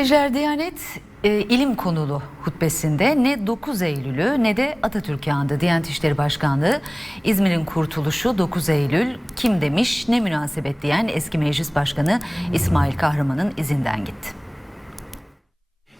Ejder Diyanet e, ilim konulu hutbesinde ne 9 Eylül'ü ne de Atatürk'ü andı. Diyanet İşleri Başkanlığı İzmir'in kurtuluşu 9 Eylül kim demiş ne münasebet diyen eski meclis başkanı İsmail Kahraman'ın izinden gitti.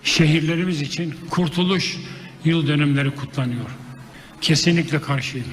şehirlerimiz için kurtuluş yıl dönümleri kutlanıyor. Kesinlikle karşıyım.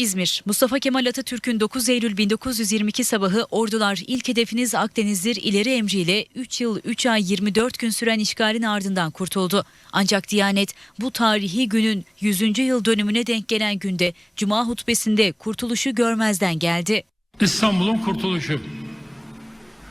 İzmir, Mustafa Kemal Atatürk'ün 9 Eylül 1922 sabahı ordular ilk hedefiniz Akdeniz'dir ileri emriyle 3 yıl 3 ay 24 gün süren işgalin ardından kurtuldu. Ancak Diyanet bu tarihi günün 100. yıl dönümüne denk gelen günde Cuma hutbesinde kurtuluşu görmezden geldi. İstanbul'un kurtuluşu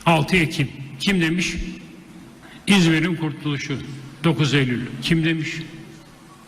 6 Ekim kim demiş? İzmir'in kurtuluşu 9 Eylül kim demiş?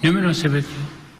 Ne münasebet?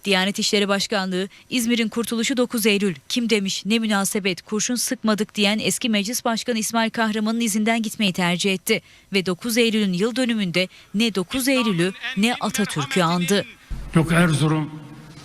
Diyanet İşleri Başkanlığı İzmir'in kurtuluşu 9 Eylül kim demiş ne münasebet kurşun sıkmadık diyen eski meclis başkanı İsmail Kahraman'ın izinden gitmeyi tercih etti ve 9 Eylül'ün yıl dönümünde ne 9 Eylül'ü ne Atatürk'ü andı. Yok Erzurum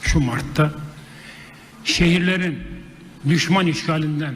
şu Mart'ta şehirlerin düşman işgalinden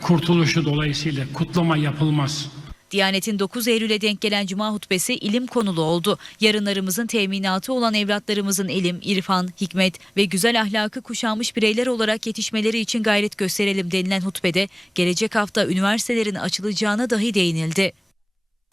kurtuluşu dolayısıyla kutlama yapılmaz. Diyanet'in 9 Eylül'e denk gelen cuma hutbesi ilim konulu oldu. Yarınlarımızın teminatı olan evlatlarımızın ilim, irfan, hikmet ve güzel ahlakı kuşanmış bireyler olarak yetişmeleri için gayret gösterelim denilen hutbede gelecek hafta üniversitelerin açılacağına dahi değinildi.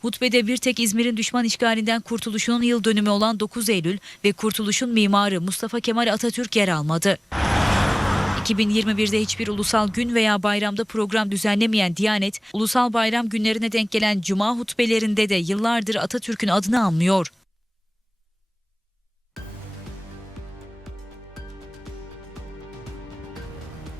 Hutbede bir tek İzmir'in düşman işgalinden kurtuluşunun yıl dönümü olan 9 Eylül ve kurtuluşun mimarı Mustafa Kemal Atatürk yer almadı. 2021'de hiçbir ulusal gün veya bayramda program düzenlemeyen Diyanet, ulusal bayram günlerine denk gelen cuma hutbelerinde de yıllardır Atatürk'ün adını anmıyor.